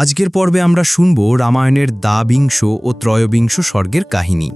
আজকের পর্বে আমরা শুনব রামায়ণের দ্বাবিংশ ও ত্রয়োবিংশ স্বর্গের কাহিনী।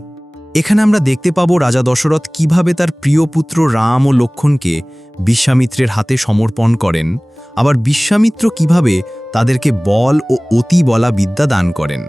এখানে আমরা দেখতে পাব রাজা দশরথ কীভাবে তার প্রিয় পুত্র রাম ও লক্ষণকে বিশ্বামিত্রের হাতে সমর্পণ করেন, আবার বিশ্বামিত্র কীভাবে তাদেরকে বল ও অতি বলা বিদ্যা দান করেন।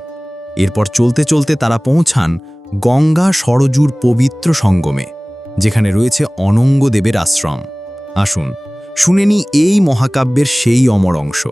এরপর চলতে চলতে তারা পৌঁছান গঙ্গা সরজুর পবিত্র সঙ্গমে, যেখানে রয়েছে অনঙ্গ দেবের আশ্রম। আসুন শুনেনি এই মহাকাব্যের সেই অমর অংশ।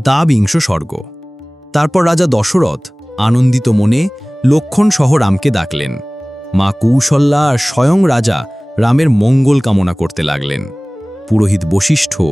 দাবিংশ স্বর্গ। তারপর রাজা দশরথ আনন্দিত মনে লক্ষণ সহ রামকে ডাকলেন। মা কৌশল্যা আর স্বয়ং রাজা রামের মঙ্গল কামনা করতে লাগলেন। পুরোহিত বশিষ্ঠ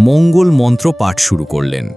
মঙ্গল মন্ত্র পাঠ শুরু করলেন।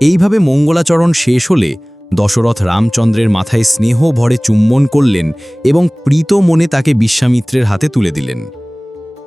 এইভাবে মঙ্গলাচরণ শেষ হলে দশরথ রামচন্দ্রের মাথায় স্নেহ ভরে চুম্বন করলেন এবং প্রীত মনে তাকে বিশ্বামিত্রের হাতে তুলে দিলেন।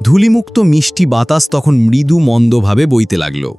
ধুলিমুক্ত মিষ্টি বাতাস তখন মৃদু মন্দভাবে বইতে লাগল।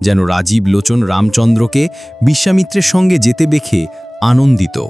যেন রাজীব লোচন রামচন্দ্রকে বিশ্বামিত্রের সঙ্গে যেতে দেখে আনন্দিত।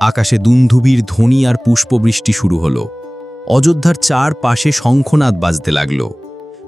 আকাশে দুন্ধুবির ধ্বনি আর পুষ্পবৃষ্টি শুরু হল। অযোধ্যার চার পাশে শঙ্খনাদ বাজতে লাগল।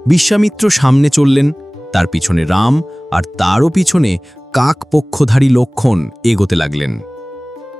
বিশ্বামিত্র সামনে চললেন, তার পিছনে রাম আর তারও পিছনে কাক পক্ষধারী লক্ষণ এগোতে লাগলেন।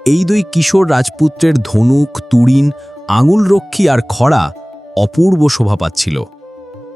এই দুই কিশোর রাজপুত্রের ধনুক, তুড়িন, আঙুলরক্ষী আর খড়া অপূর্ব শোভা পাচ্ছিল।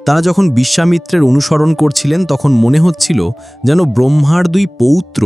তারা যখন বিশ্বামিত্রের অনুসরণ করছিলেন, তখন মনে হচ্ছিল যেন ব্রহ্মার দুই পৌত্র,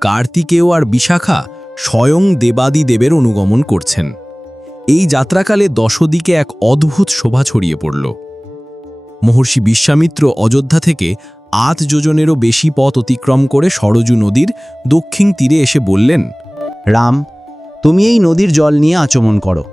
কার্তিকেয় আর বিশাখা, স্বয়ং দেবাদি দেবের অনুগমন করছেন। এই যাত্রাকালে দশদিকে এক অদ্ভুত শোভা ছড়িয়ে পড়ল। মহর্ষি বিশ্বামিত্র অযোধ্যা থেকে আট যোজনেরও বেশি পথ অতিক্রম করে সরজু নদীর দক্ষিণ তীরে এসে বললেন, রাম, তুমি এই নদীর জল নিয়ে আচমন করো,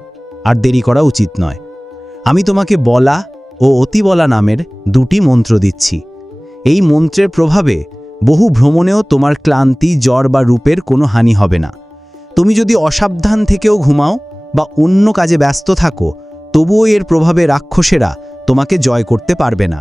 আর দেরি করা উচিত নয়। আমি তোমাকে বলা ও অতিবলা নামের দুটি মন্ত্র দিচ্ছি। এই মন্ত্রের প্রভাবে বহু ভ্রমণেও তোমার ক্লান্তি, জ্বর বা রূপের কোনো হানি হবে না। তুমি যদি অসাবধান থেকেও ঘুমাও বা অন্য কাজে ব্যস্ত থাকো, তবুও এর প্রভাবে রাক্ষসেরা তোমাকে জয় করতে পারবে না।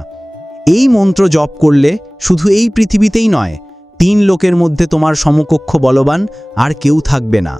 এই মন্ত্র জপ করলে শুধু এই পৃথিবীতেই নয়, তিন লোকের মধ্যে তোমার সমকক্ষ বলবান আর কেউ থাকবে না।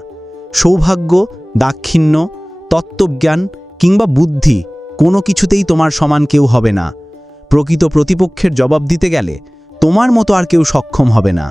সৌভাগ্য, দাক্ষিণ্য, তত্ত্বজ্ঞান কিংবা বুদ্ধি কোনো কিছুতেই তোমার সমান কেউ হবে না। প্রকৃত প্রতিপক্ষের জবাব দিতে গেলে তোমার মতো আর কেউ সক্ষম হবে না।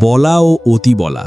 বলা ও অতি বলা,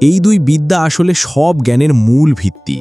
এই দুই বিদ্যা আসলে সব জ্ঞানের মূল ভিত্তি।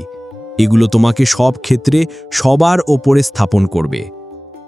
এগুলো তোমাকে সব ক্ষেত্রে সবার ওপরে স্থাপন করবে।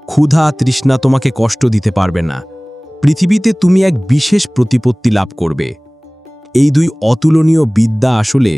ক্ষুধা, তৃষ্ণা তোমাকে কষ্ট দিতে পারবে না। পৃথিবীতে তুমি এক বিশেষ প্রতিপত্তি লাভ করবে। এই দুই অতুলনীয় বিদ্যা আসলে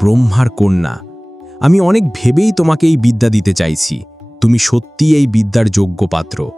ব্রহ্মার কন্যা। আমি অনেক ভেবেই তোমাকে এই বিদ্যা দিতে চাইছি। তুমি সত্যিই এই বিদ্যার যোগ্য পাত্র।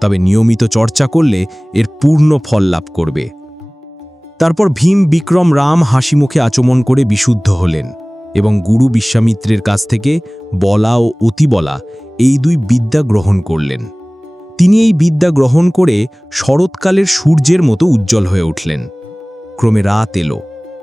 তবে নিয়মিত চর্চা করলে এর পূর্ণ ফল লাভ করবে। তারপর ভীম বিক্রম রাম হাসি মুখে আচমন করে বিশুদ্ধ হলেন এবং গুরু বিশ্বামিত্রের কাছ থেকে বলা ও অতিবলা এই দুই বিদ্যা গ্রহণ করলেন। তিনি এই বিদ্যা গ্রহণ করে শরৎকালের সূর্যের মতো উজ্জ্বল হয়ে উঠলেন। ক্রমে রাত এলো।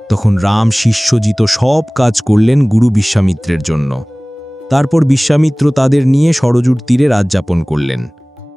তখন রাম শিষ্যজিত সব কাজ করলেন গুরু বিশ্বামিত্রের জন্য। তারপর বিশ্বামিত্র তাদের নিয়ে সরজুর তীরে রাত যাপন করলেন।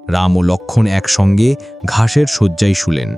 রাম ও লক্ষণ একসঙ্গে ঘাসের শয্যায় শুলেন।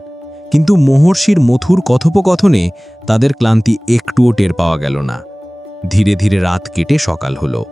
কিন্তু মহর্ষির মথুর কথোপকথনে তাদের ক্লান্তি একটুও টের পাওয়া গেল না। ধীরে ধীরে রাত কেটে সকাল হল।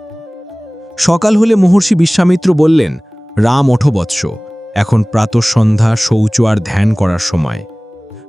সকাল হলে মহর্ষি বিশ্বামিত্র বললেন, রাম ওঠো বৎস এখন প্রাতঃসন্ধ্যা, শৌচ আর ধ্যান করার সময়।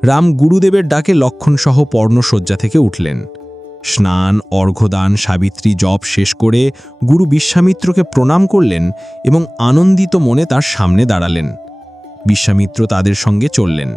রাম গুরুদেবের ডাকে লক্ষণসহ পর্ণশয্যা থেকে উঠলেন। স্নান, অর্ঘ্যদান, সাবিত্রী জপ শেষ করে গুরু বিশ্বামিত্রকে প্রণাম করলেন এবং আনন্দিত মনে তার সামনে দাঁড়ালেন। বিশ্বামিত্র তাদের সঙ্গে চললেন।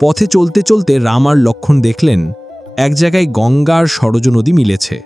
পথে চলতে চলতে রাম আর লক্ষণ দেখলেন, এক জায়গায় গঙ্গার সরজ নদী মিলেছে,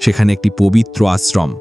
সেখানে একটি পবিত্র আশ্রম।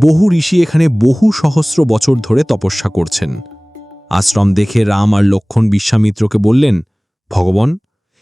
বহু ঋষি এখানে বহু সহস্র বছর ধরে তপস্যা করছেন। আশ্রম দেখে রাম আর লক্ষণ বিশ্বামিত্রকে বললেন, ভগবান,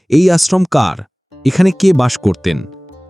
এই আশ্রম কার? এখানে কে বাস করতেন?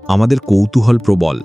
আমাদের কৌতূহল প্রবল।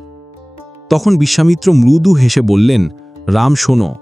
তখন বিশ্বামিত্র মৃদু হেসে বললেন, রাম, শোনো,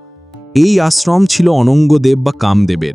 এই আশ্রম ছিল অনঙ্গদেব বা কামদেবের।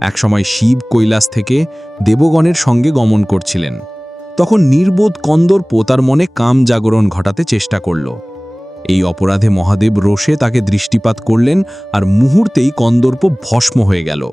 একসময় শিব কৈলাস থেকে দেবগণের সঙ্গে গমন করছিলেন। তখন নির্বোধ কন্দর্প তার মনে কাম জাগরণ ঘটাতে চেষ্টা করল। এই অপরাধে মহাদেব রোষে তাকে দৃষ্টিপাত করলেন আর মুহূর্তেই কন্দর্প ভস্ম হয়ে গেল।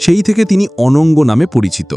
সেই থেকে তিনি অনঙ্গ নামে পরিচিত।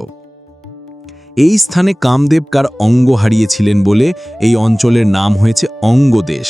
এই স্থানে কামদেবকার অঙ্গ হারিয়েছিলেন বলে এই অঞ্চলের নাম হয়েছে অঙ্গদেশ।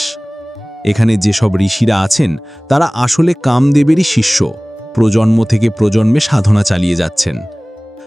এখানে যেসব ঋষিরা আছেন, তারা আসলে কামদেবেরই শিষ্য। প্রজন্ম থেকে প্রজন্মে সাধনা চালিয়ে যাচ্ছেন।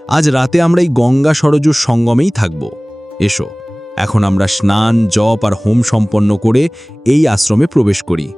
আজ রাতে আমরা এই গঙ্গা সরজুর সঙ্গমেই থাকব। এসো, এখন আমরা স্নান, জপ আর হোম সম্পন্ন করে এই আশ্রমে প্রবেশ করি।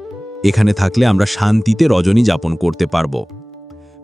এখানে থাকলে আমরা শান্তিতে রজনী যাপন করতে পারব।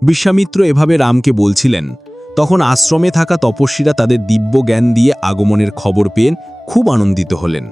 বিশ্বামিত্র এভাবে রামকে বলছিলেন তখন আশ্রমে থাকা তপস্বীরা তাদের দিব্য জ্ঞান দিয়ে আগমনের খবর পেয়ে খুব আনন্দিত হলেন।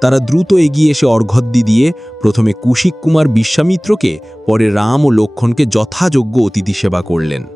তারা দ্রুত এগিয়ে এসে অর্ঘদ্দি দিয়ে প্রথমে কুশিক কুমার বিশ্বামিত্রকে, পরে রাম ও লক্ষণকে যথাযোগ্য অতিথি সেবা করলেন।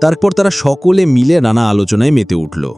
তারপর তারা সকলে মিলে নানা আলোচনায় মেতে উঠল।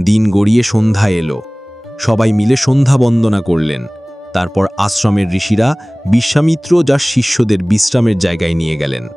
দিন গড়িয়ে সন্ধ্যা এলো। সবাই মিলে সন্ধ্যা বন্দনা করলেন। তারপর আশ্রমের ঋষিরা, বিশ্বামিত্র যার শিষ্যদের বিশ্রামের জায়গায় নিয়ে গেলেন।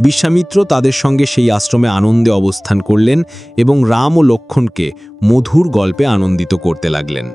বিশ্বামিত্র তাদের সঙ্গে সেই আশ্রমে আনন্দে অবস্থান করলেন এবং রাম ও লক্ষণকে মধুর গল্পে আনন্দিত করতে লাগলেন।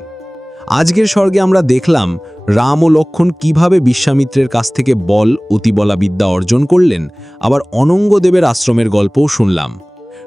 আজকের স্বর্গে আমরা দেখলাম রাম ও লক্ষণ কীভাবে বিশ্বামিত্রের কাছ থেকে বল অতিবলা বিদ্যা অর্জন করলেন, আবার অনঙ্গদেবের আশ্রমের গল্পও শুনলাম।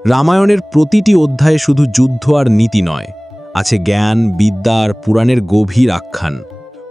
রামায়ণের প্রতিটি অধ্যায়ে শুধু যুদ্ধ আর নীতি নয়, আছে জ্ঞান, বিদ্যা আর পুরাণের গভীর আখ্যান।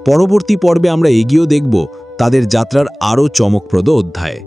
পরবর্তী পর্বে আমরা এগিয়েও দেখব তাদের যাত্রার আরও চমকপ্রদ অধ্যায়।